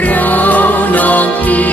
เราน้องพี่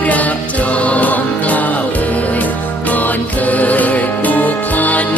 พระจอมกล้าเอ่ยก่อนเคยผูกพัน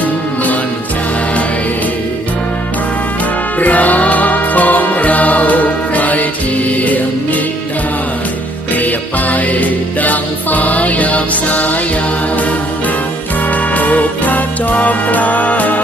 มั่นใจรักของเราใครเทียมมิได้ เปรียบไปดังฟ้ายามสายาโอ้พระจอมกล้า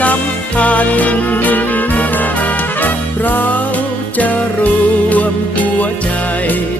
สัมพันธ์เราจะรวมหัวใจ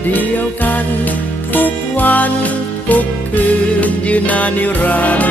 เดียวกัน ทุกวันทุกคืนยืนนานนิรันดร์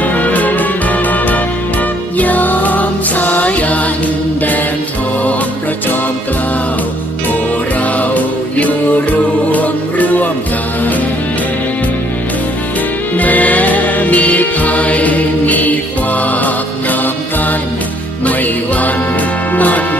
ไม่ห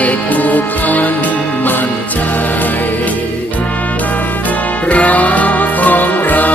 ยผูกพันมั่นใจ รักของเรา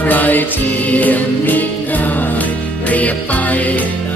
ใครเทียมมิได้เปรียบไป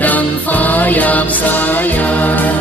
ดังฟ้ายามสายัน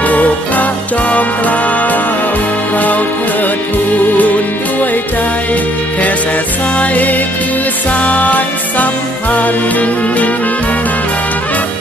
โอ้พระจอมเกล้าเราเธอทูลด้วยใจ แค่แสใสคือสายสัมพันธ์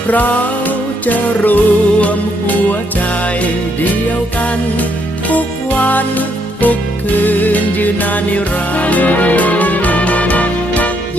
เราจะรวมหั ทุกวันทุกคืนยืนนานนิรันดร์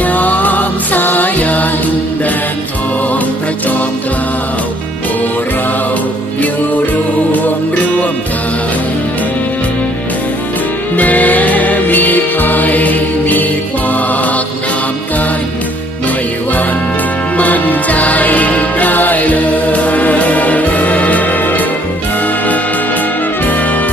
ยามสายันแดน